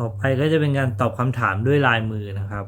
ต่อไปก็จะเป็นการตอบคำถามด้วยลายมือนะครับ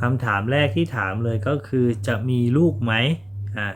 คำถามแรกที่ถามเลยก็คือจะมีลูกไหมอ่า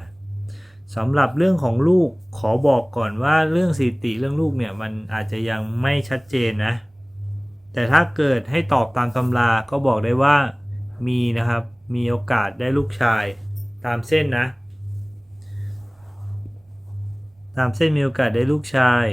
สำหรับเรื่องของลูกขอบอกก่อนว่าเรื่องสิติเรื่องลูกเนี่ยมันอาจจะยังไม่ชัดเจนนะ แต่ถ้าเกิดให้ตอบตามตำราก็บอกได้ว่ามีนะครับ มีโอกาสได้ลูกชายตามเส้นนะ ตามเส้นมีโอกาสได้ลูกชาย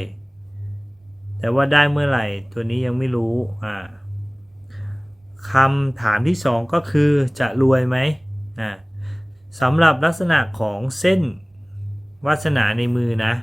แต่ว่าได้เมื่อไหร่ตัวนี้ยังไม่รู้อ่าคำถามที่สองก็คือจะรวยไหมอ่าสำหรับลักษณะของเส้นวาสนาในมือนะ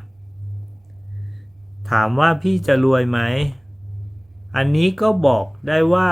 ถามว่าพี่จะรวยไหม อันนี้ก็บอกได้ว่า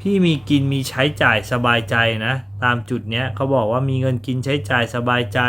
พี่มีกินมีใช้จ่ายสบายใจนะ ตามจุดเนี้ยเขาบอกว่ามีเงินกินใช้จ่ายสบายใจ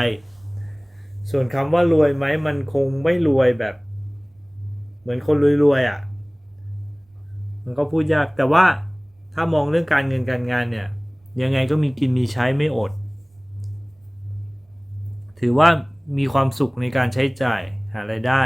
ส่วนคำว่ารวยไหมมันคงไม่รวยแบบ มือนคนรวยๆอะ่ะ มันก็พูดยาก แต่ว่าถ้ามองเรื่องการเงินการงานเนี่ย ยังไงก็มีกินมีใช้ไม่อด ถือว่ามีความสุขในการใช้จ่ายหารายได้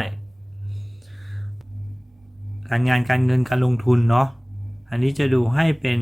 การงานการเงินการลงทุนเนาะ อันนี้จะดูให้เป็น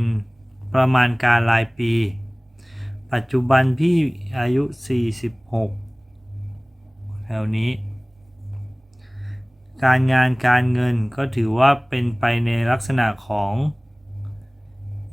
ประมาณการรายปี ปัจจุบันพี่อายุ 46แถวนี้ การงานการเงินก็ถือว่าเป็นไปในลักษณะของ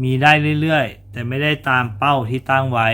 มีได้เรื่อยๆ แต่ไม่ได้ตามเป้าที่ตั้งไว้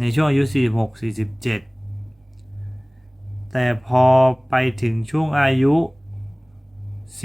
ในช่วงอายุ 46 47 แต่พอไปถึงช่วงอายุ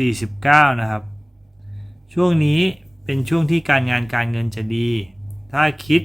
49 นะครับ ช่วงนี้เป็นช่วงที่การงานการเงินจะดี ถ้าคิด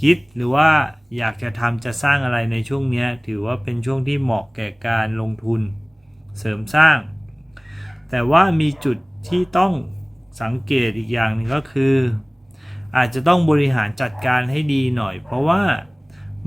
คิดหรือว่าอยากจะทำจะสร้างอะไรในช่วงนี้ถือว่าเป็นช่วงที่เหมาะแก่การลงทุนเสริมสร้าง แต่ว่ามีจุดที่ต้องสังเกตอีกอย่างหนึงก็คือ อาจจะต้องบริหารจัดการให้ดีหน่อย เพราะว่า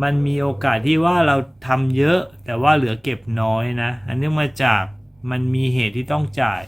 มันมีโอกาสที่ว่าเราทำเยอะ แต่ว่าเหลือเก็บน้อยนะ อันนี้มาจากมันมีเหตุที่ต้องจ่าย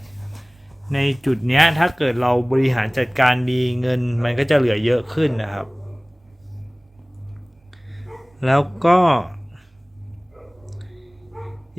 ในจุดนี้ถ้าเกิดเราบริหารจัดการดีเงิน มันก็จะเหลือเยอะขึ้นนะครับ แล้วก็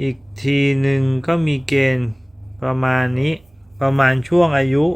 อีกทีหนึ่งก็มีเกณฑ์ประมาณนี้ประมาณช่วงอายุ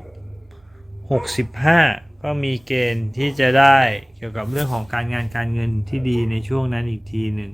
65 ก็มีเกณฑ์ที่จะได้เกี่ยวกับเรื่องของการงานการเงินที่ดีในช่วงนั้นอีกทีหนึ่ง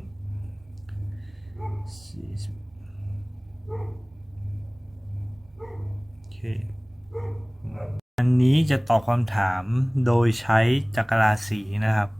อันนี้จะตอบคำถามโดยใช้จักรราศีนะครับ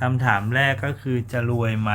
คำถามแรกก็คือจะรวยไหม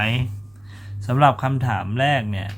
สำหรับคำถามแรกเนี่ย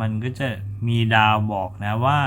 มันก็จะมีดาวบอกนะว่า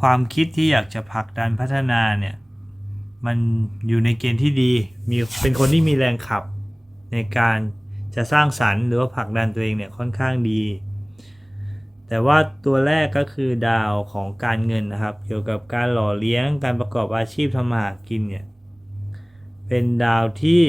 ความคิดที่อยากจะผลักดันพัฒนาเนี่ย มันอยู่ในเกณฑ์ที่ดีมีเป็นคนที่มีแรงขับ ในการจะสร้างสรรค์หรือว่าผลักดันตัวเองเนี่ยค่อนข้างดี แต่ว่าตัวแรกก็คือดาวของการเงินนะครับ เกี่ยวกับการหล่อเลี้ยงการประกอบอาชีพทำมาหากินเนี่ย เป็นดาวที่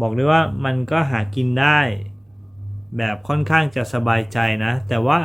บอกได้ว่ามันก็หากินได้ แบบค่อนข้างจะสบายใจนะ แต่ว่า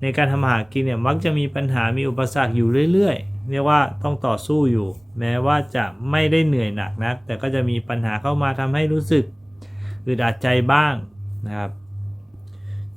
ในการทำหากินเนี่ยมักจะมีปัญหามีอุปสรรคอยู่เรื่อยๆ เรียกว่าต้องต่อสู้อยู่ แม้ว่าจะไม่ได้เหนื่อยหนักนะแต่ก็จะมีปัญหาเข้ามาทำให้รู้สึกอึดอัดใจบ้างนะครับ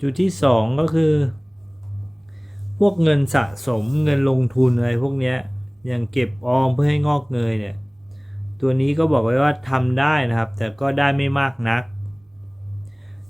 จุดที่ 2 ก็คือ พวกเงินสะสมเงินลงทุนอะไรพวกเนี้ย อย่างเก็บออมเพื่อให้งอกเงยเนี่ย ตัวนี้ก็บอกไว้ว่าทำได้นะครับ แต่ก็ได้ไม่มากนัก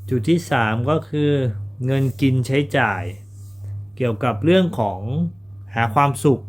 จุดที่ 3 ก็คือเงินกินใช้จ่าย เกี่ยวกับเรื่องของหาความสุข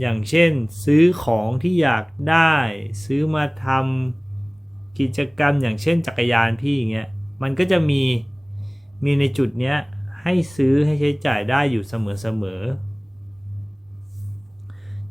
อย่างเช่นซื้อของที่อยากได้ ซื้อมาทำกิจกรรมอย่างเช่นจักรยานพี่อย่างเงี้ยมันก็จะมีมีในจุดเนี้ยให้ซื้อให้ใช้จ่ายได้อยู่เสมอๆ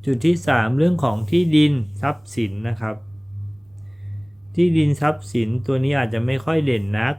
จุดที่ 3 เรื่องของที่ดินทรัพย์สินนะครับ ที่ดินทรัพย์สินตัวนี้อาจจะไม่ค่อยเด่นนัก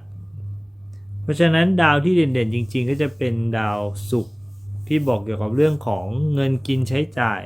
เพราะฉะนั้นดาวที่เด่นๆจริง ๆ ก็จะเป็นดาวศุกร์ที่บอกเกี่ยวกับเรื่องของเงินกินใช้จ่าย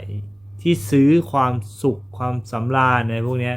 ที่ซื้อความสุขความสำราญในพวกนี้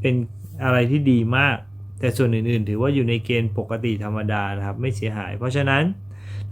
เป็นอะไรที่ดีมาก แต่ส่วนอื่นๆ ถือว่าอยู่ในเกณฑ์ปกติธรรมดานะครับไม่เสียหาย เพราะฉะนั้น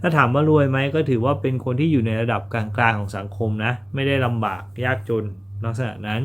ถ้าถามว่ารวยไหมก็ถือว่าเป็นคนที่อยู่ในระดับกลางๆของสังคมนะ ไม่ได้ลำบากยากจนลักษณะนั้น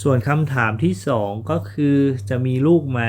ส่วนคำถามที่ 2 ก็คือจะมีลูกไหม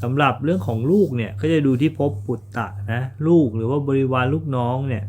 สำหรับเรื่องของลูกเนี่ยก็จะดูที่ภพปุตตะนะลูกหรือว่าบริวารลูกน้องเนี่ย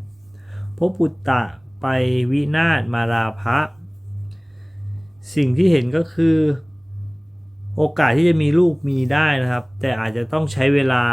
ภพปุตตะไปวินาศมาราภะสิ่งที่เห็นก็คือ โอกาสที่จะมีลูกมีได้นะครับ แต่อาจจะต้องใช้เวลา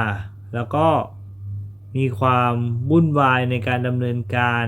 แล้วก็ มีความวุ่นวายในการดำเนินการ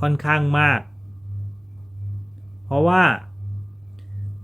ค่อนข้างมาก เพราะว่า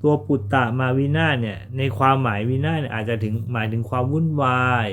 ตัวปุตตะมาวินาศเนี่ยในความหมายวินาศเนี่ยอาจจะถึงหมายถึงความวุ่นวาย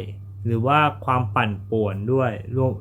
หรือว่าความปั่นป่วนด้วย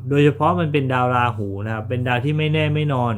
โดยเฉพาะมันเป็นดาวราหูนะครับเป็นดาวที่ไม่แน่ไม่นอน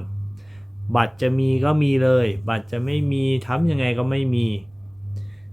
บัตรจะมีก็มีเลย บัตรจะไม่มีทำยังไงก็ไม่มี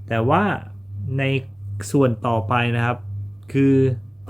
แต่ว่าในส่วนต่อไปนะครับ คือ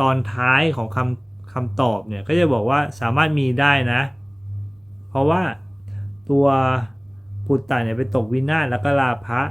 ตอนท้ายของคำคำตอบเนี่ยก็จะบอกว่าสามารถมีได้นะ เพราะว่าตัวปุตตะเนี่ยไปตกวินาศแล้วก็ลาภะ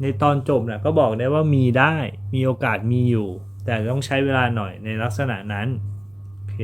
ในตอนจบเนี่ยก็บอกได้ว่ามีได้มีโอกาสมีอยู่ แต่ต้องใช้เวลาหน่อยในลักษณะนั้นโอเค